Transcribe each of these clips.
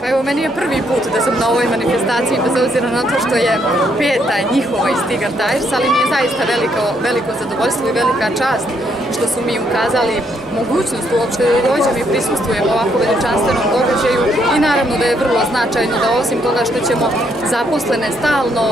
Pa evo, meni je prvi put da sam na ovoj manifestaciji, bez obzira na to što je peta njihova iz Tigar Tires, ali mi je zaista veliko, veliko zadovoljstvo i velika čast što su mi ukazali mogućnost uopšte da dođem i prisustujem ovako veličanstvenom događaju da je vrlo značajno da osim toga što ćemo zaposlene stalno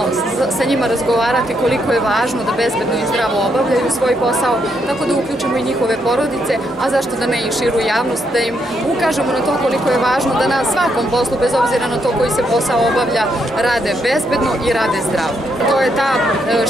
sa njima razgovarati koliko je važno da bezbedno i zdravo obavljaju svoj posao, tako da uključimo i njihove porodice, a zašto da ne i širu javnost, da im ukažemo na to koliko je važno da na svakom poslu, bez obzira na to koji se posao obavlja, rade bezbedno i rade zdravo. To je ta e,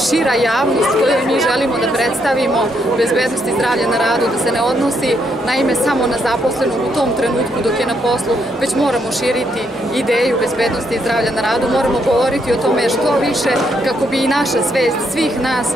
šira javnost koju mi želimo da predstavimo, bezbednost i zdravlje na radu, da se ne odnosi naime samo na zaposlenog u tom trenutku dok je na poslu, već moramo širiti ideju bezbednosti i zdravlja na radu, moramo govoriti o tome što više kako bi i naša svest svih nas e,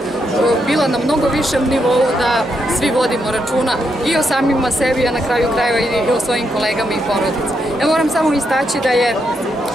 bila na mnogo višem nivou da svi vodimo računa i o samima sebi, a na kraju krajeva i o svojim kolegama i porodici. Ja moram samo istaći da je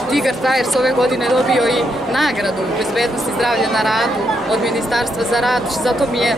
Tigar Tires ove godine dobio i nagradu bezbednosti zdravlja na radu od Ministarstva za rad, zato mi je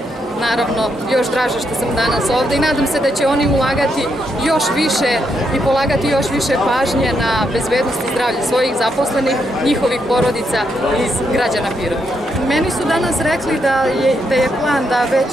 naravno još draže što sam danas ovde i nadam se da će oni ulagati još više i polagati još više pažnje na bezbednost i zdravlje svojih zaposlenih, njihovih porodica iz građana Pirota. Meni su danas rekli da je, da je plan da već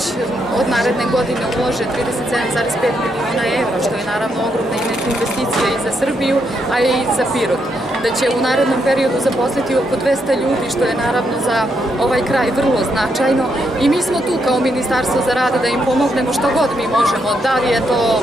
od naredne godine ulože 37,5 miliona evra, što je naravno ogromna investicija i za Srbiju, a i za Pirot. Da će u narednom periodu zaposliti oko 200 ljudi, što je naravno za ovaj kraj vrlo značajno. I mi smo tu kao Ministarstvo za rada da im pomognemo što god mi možemo. Da li je to e,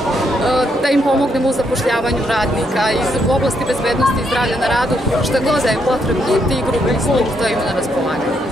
da im pomognemo u zapošljavanju radnika iz oblasti bezbednosti i zdravlja na radu, šta god da je potrebno, ti grupi stojimo na raspolaganju.